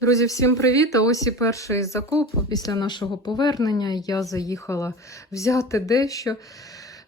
Друзі, всім привіт! Ось і перший закуп після нашого повернення. Я заїхала взяти дещо.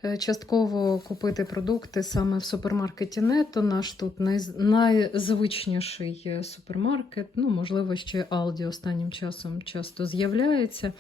е, Частково купити продукти саме в супермаркеті Нето. Наш тут найзвичніший е, супермаркет. Ну, можливо, ще Алді останнім часом часто з'являється.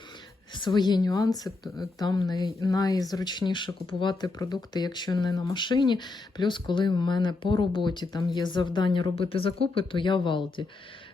Свої нюанси там най- найзручніше купувати продукти, якщо не на машині. Плюс, коли в мене по роботі там є завдання робити закупи, то я в Алді.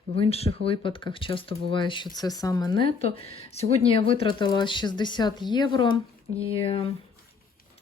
В інших випадках часто буває, що це саме нето. Сьогодні я витратила 60 євро і е,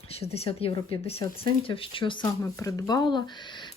60 євро 50 центів. Що саме придбала?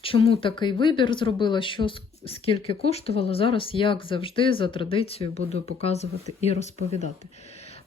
Чому такий вибір зробила? Що скільки коштувало? Зараз, як завжди, за традицією буду показувати і розповідати.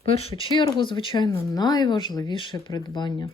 В першу чергу, звичайно, найважливіше придбання.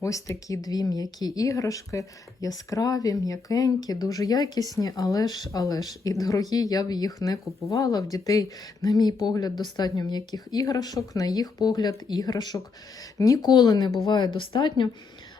Ось такі дві м'які іграшки, яскраві, м'якенькі, дуже якісні, але ж, але ж і дорогі, я б їх не купувала. В дітей, на мій погляд, достатньо м'яких іграшок. На їх погляд, іграшок ніколи не буває достатньо.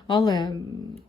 Але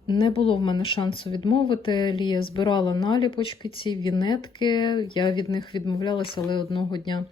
не було в мене шансу відмовити. Лія збирала наліпочки, ці вінетки. Я від них відмовлялася, але одного дня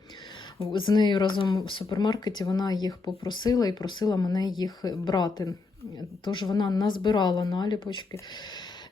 з нею разом в супермаркеті вона їх попросила і просила мене їх брати. Тож вона назбирала наліпочки.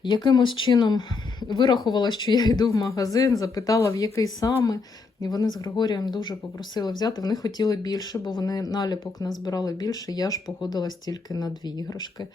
Якимось чином вирахувала, що я йду в магазин, запитала, в який саме. І вони з Григорієм дуже попросили взяти. Вони хотіли більше, бо вони наліпок назбирали більше. Я ж погодилась тільки на дві іграшки.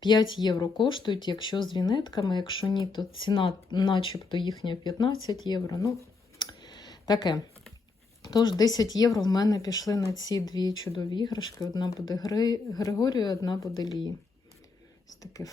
5 євро коштують, якщо з вінетками, якщо ні, то ціна, начебто, їхня 15 євро. Ну, таке. Тож 10 євро в мене пішли на ці дві чудові іграшки. Одна буде Гри... Григорію, одна буде Лії. Ось е,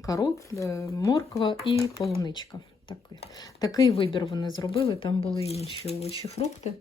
карот, е, морква і полуничка. Такий, такий вибір вони зробили. Там були інші овочі, фрукти.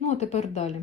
Ну, а тепер далі.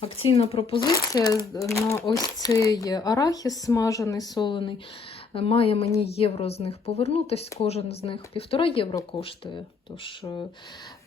Акційна пропозиція на ось цей арахіс смажений, солений. Має мені євро з них повернутись. Кожен з них півтора євро коштує. Тож е,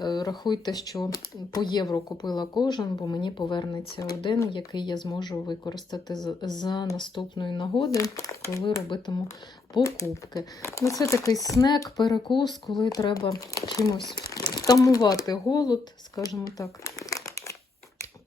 е, рахуйте, що по євро купила кожен, бо мені повернеться один, який я зможу використати за наступної нагоди, коли робитиму покупки. Ну, це такий снек, перекус, коли треба чимось втамувати голод, скажімо так.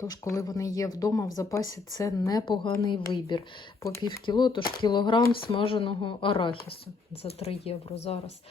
Тож, коли вони є вдома в запасі, це непоганий вибір. По пів кіло, тож кілограм смаженого арахісу за 3 євро зараз.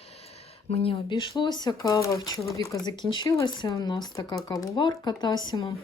Мені обійшлося, кава в чоловіка закінчилася. У нас така кавоварка Тасіма.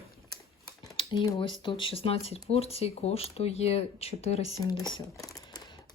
І ось тут 16 порцій коштує 4,70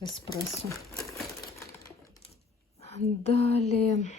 еспресо. Далі.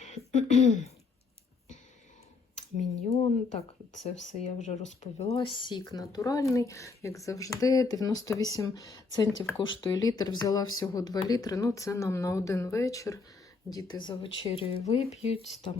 Міньйон, так, це все я вже розповіла. Сік натуральний, як завжди. 98 центів коштує літр. Взяла всього 2 літри. Ну, це нам на один вечір. Діти за вечерю вип'ють там.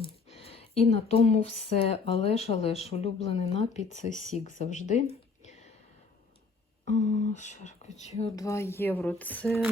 І на тому все. Але ж, але ж, улюблений напій це сік завжди. О, Шаркочу 2 євро. Це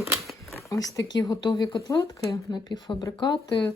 ось такі готові котлетки, напівфабрикати.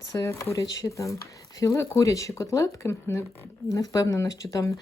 Це курячі там філе, курячі котлетки. Не, не впевнена, що там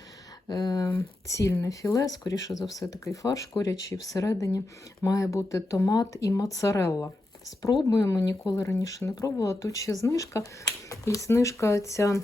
е, цільне філе, скоріше за все, такий фарш курячий. Всередині має бути томат і моцарелла. Спробуємо, ніколи раніше не пробувала. Тут ще знижка. І знижка ця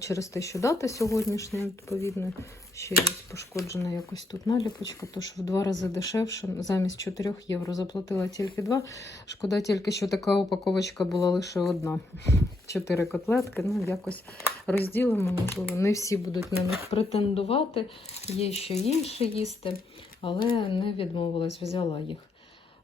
через те, що дата сьогоднішня, відповідно, ще пошкоджена якось тут наліпочка, тож в два рази дешевше. Замість 4 євро заплатила тільки 2. Шкода тільки, що така упаковочка була лише одна. Чотири котлетки. Ну, якось розділимо, можливо. Не всі будуть на них претендувати. Є ще інше їсти, але не відмовилась, взяла їх.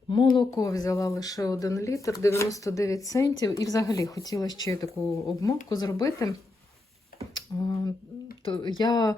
Молоко взяла лише 1 літр, 99 центів. І взагалі хотіла ще таку обмотку зробити. Е, То я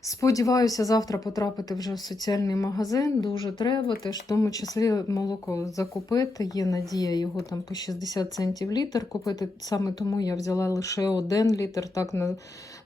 сподіваюся завтра потрапити вже в соціальний магазин. Дуже треба. Теж в тому числі молоко закупити. Є надія його там по 60 центів літр купити. Саме тому я взяла лише один літр, так на,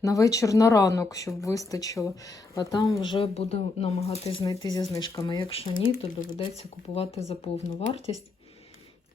на вечір на ранок, щоб вистачило. А там вже буду намагатись знайти зі знижками. Якщо ні, то доведеться купувати за повну вартість.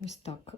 Ось так.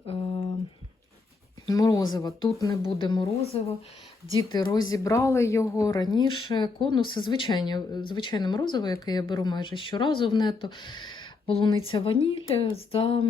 Морозива. Тут не буде морозива. Діти розібрали його раніше. Конуси, звичайні, звичайне морозиво, яке я беру майже щоразу в нето. Полуниця ваніль за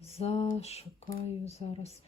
Зашукаю зараз.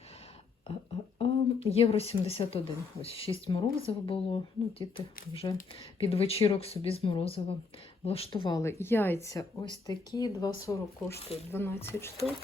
А, а, а, Євро 71. Ось 6 морозив було. Ну, діти вже під вечірок собі з морозива влаштували. Яйця ось такі, 2,40 коштують 12 штук.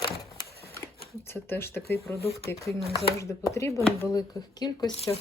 Це теж такий продукт, який нам завжди потрібен в великих кількостях.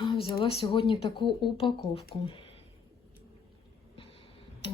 Взяла сьогодні таку упаковку.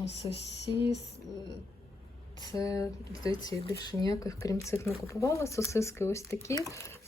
Сосіс. е, Це, здається, я більше ніяких, крім цих, не купувала. Сосиски ось такі,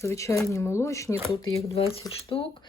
звичайні молочні. Тут їх 20 штук,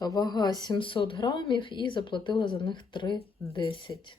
вага 700 грамів і заплатила за них 3,10.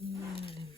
Далі.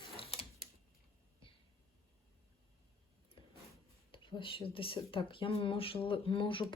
2,60. Так, я можу, можу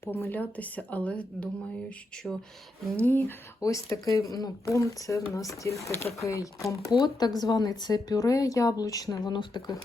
помилятися, але думаю, що ні. Ось такий ну, пом це в нас тільки такий компот, так званий. Це пюре яблучне, воно в таких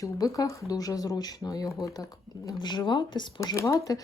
тюбиках. Дуже зручно його так вживати, споживати.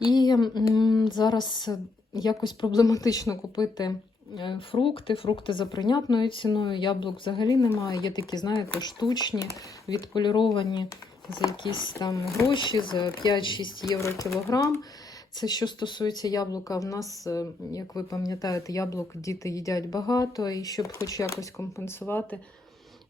І м, зараз якось проблематично купити. е, Фрукти, фрукти за прийнятною ціною, яблук взагалі немає. Є такі, знаєте, штучні, відполіровані за якісь там гроші, за 5-6 євро кілограм. Це що стосується яблука, в нас, е, як ви пам'ятаєте, яблук діти їдять багато, і щоб хоч якось компенсувати,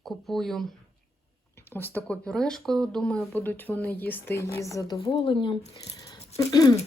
купую ось таку пюрешку. Думаю, будуть вони їсти її з задоволенням.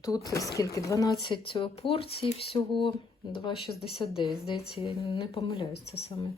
Тут скільки? 12 порцій всього, 2,69. Здається, я не помиляюсь, це саме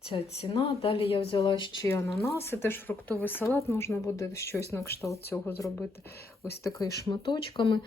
ця ціна. Далі я взяла ще ананаси, теж фруктовий салат, можна буде щось на кшталт цього зробити. Ось такий шматочками.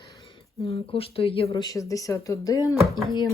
Коштує євро 61 і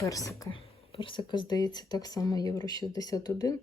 персики. Персики, здається, так само євро 61.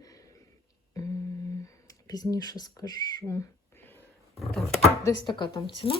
Пізніше скажу. Так, десь така там ціна.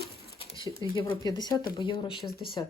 Євро 50 або євро 60.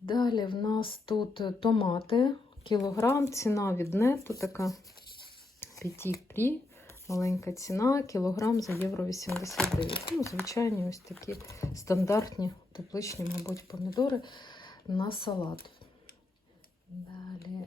Далі в нас тут томати, кілограм, ціна від нету така Petit Prix, маленька ціна, кілограм за євро 89. Ну, звичайні ось такі стандартні тепличні, мабуть, помідори на салат. Далі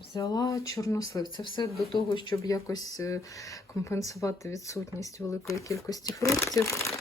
взяла чорнослив. Це все до того, щоб якось е, компенсувати відсутність великої кількості фруктів.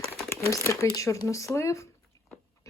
Ось такий чорнослив.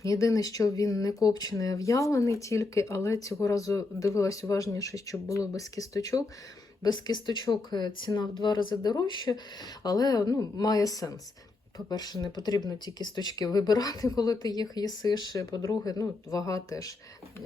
Єдине, що він не копчений, а в'ялений тільки, але цього разу дивилась уважніше, щоб було без кісточок. Без кісточок е, ціна в два рази дорожча, але ну, має сенс. По-перше, не потрібно ті кісточки вибирати, коли ти їх їсиш. По-друге, ну, вага теж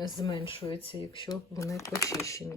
зменшується, якщо вони почищені.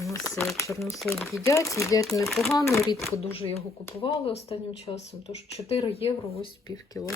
У нас е, чорнослив їдять, їдять непогано, рідко дуже його купували останнім часом. Тож 4 євро, ось пів кіло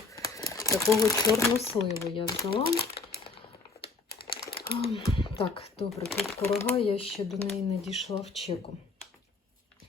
такого чорносливу я взяла. Так, добре, тут порога, я ще до неї не дійшла в чеку.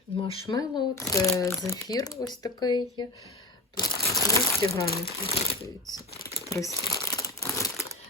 Машмело, це зефір ось такий є. Тут 200 грамів, здається, 300.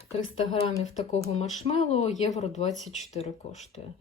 300 грамів такого маршмеллоу, євро 24 коштує.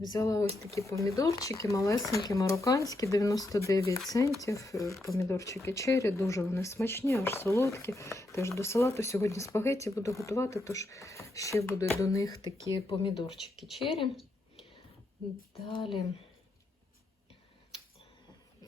Взяла ось такі помідорчики, малесенькі, марокканські, 99 центів. Е, Помідорчики чері, дуже вони смачні, аж солодкі. Теж до салату сьогодні спагетті буду готувати, тож ще буде до них такі помідорчики чері. Далі.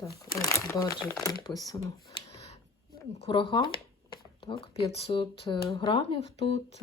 Так, ось баджет написано. Курага. Так, 500 грамів тут.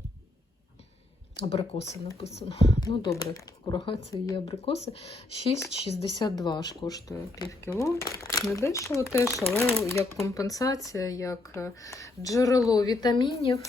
Абрикоси написано. Ну, добре, курага це є абрикоси. 6,62 аж коштує пів кіло. Не дешево теж, але як компенсація, як е, джерело вітамінів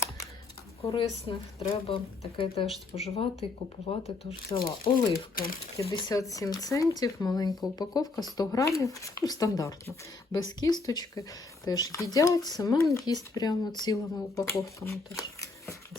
корисних, треба таке теж споживати і купувати. Тож взяла. Оливки 57 центів, маленька упаковка, 100 грамів, ну, стандартно, без кісточки. Теж їдять, семен їсть прямо цілими упаковками. Тож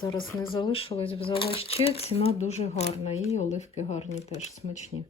Зараз не залишилось, взяла ще. Ціна дуже гарна. І оливки гарні, теж смачні.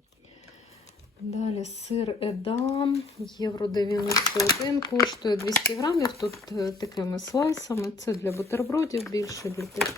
Далі сир Едам, євро 91, коштує 200 грамів. Тут е, такими слайсами. Це для бутербродів більше, для тих,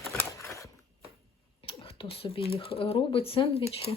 хто собі їх робить, сендвічі,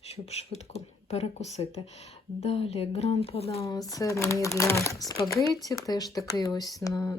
щоб швидко перекусити. Далі Гран Падано, це мені для спагетті, теж такий ось на,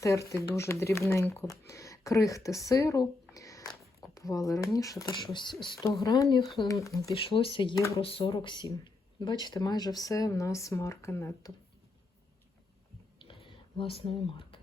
тертий дуже дрібненько крихти сиру. купували раніше, то щось 100 грамів м, обійшлося євро 47. Бачите, майже все в нас марка нетто. Власної марки.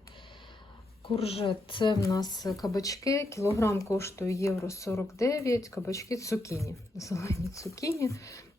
Куржет це в нас кабачки. Кілограм коштує євро 49, кабачки цукіні. Зелені цукіні.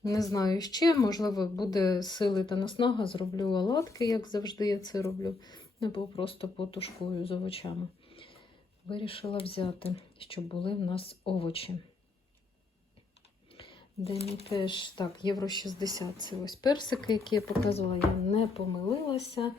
Не знаю ще, можливо, буде сили та наснага. Зроблю оладки, як завжди я це роблю. Або просто потушкую з овочами. Вирішила взяти, щоб були в нас овочі. Дені теж так, євро 60. Це ось персики, які я показувала, я не помилилася.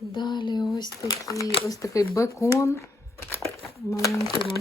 Далі ось такий, ось такий бекон маленькими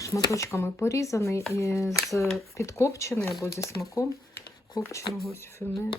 шматочками порізаний і з підкопчений або зі смаком копченого фюме.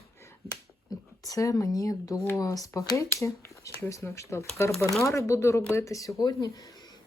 Це мені до спагетті, щось на кшталт карбонари буду робити сьогодні.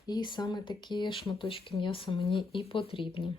І саме такі шматочки м'яса мені і потрібні.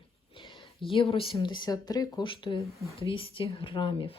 Євро 73 коштує 200 грамів.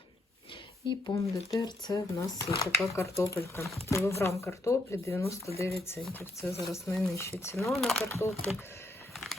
І помдетер це в нас така картопелька. Кілограм картоплі 99 центів. Це зараз найнижча ціна на картоплю.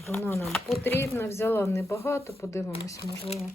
Вона нам потрібна. Взяла небагато, подивимось, можливо,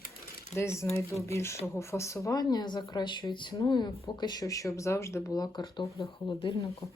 десь знайду більшого фасування за кращою ціною. Поки що, щоб завжди була картопля холодильнику.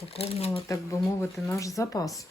Поповнила, так би мовити, наш запас.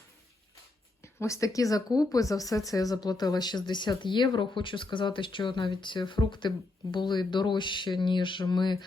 Ось такі закупи. За все це я заплатила 60 євро. Хочу сказати, що навіть фрукти були дорожчі, ніж ми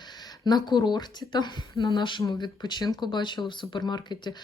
на курорті, там, на нашому відпочинку бачили в супермаркеті,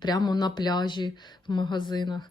прямо на пляжі в магазинах.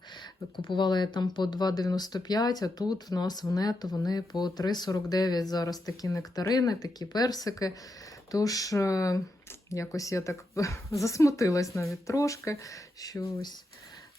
Купувала я там по 2,95, а тут в нас в нету вони по 3,49. Зараз такі нектарини, такі персики. Тож, е, якось я так засмутилась навіть трошки, що ось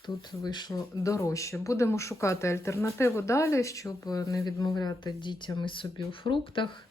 тут вийшло дорожче. Будемо шукати альтернативу далі, щоб не відмовляти дітям і собі у фруктах,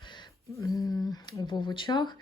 в овочах.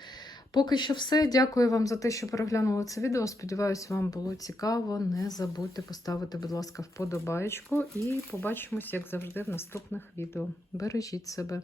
Поки що все. Дякую вам за те, що переглянули це відео. Сподіваюсь, вам було цікаво. Не забудьте поставити, будь ласка, вподобаєчку. І побачимось, як завжди, в наступних відео. Бережіть себе.